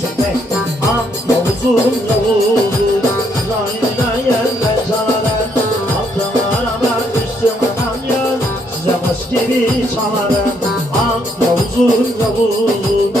içinde Ah Yavuzum Yavuzum Zahirine yerler çalarım Altın araba üstüme kamyon Size baş gibi çalarım Ah Yavuzum Yavuzum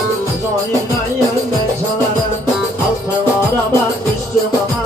Zahirine yerler çalarım Altın araba üstüme kamyon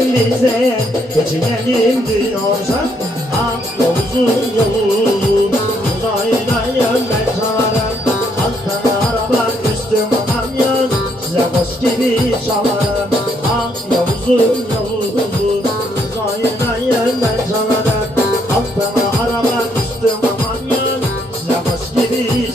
bize geçinelim diyorsan Ah Yavuzum Yavuzum Uzayda yönler çalarım Altına araba üstüme kamyon Size boş gibi çalarım Ah Yavuzum Yavuzum Uzayda yönler çalarım Altına araba üstüme kamyon Size boş gibi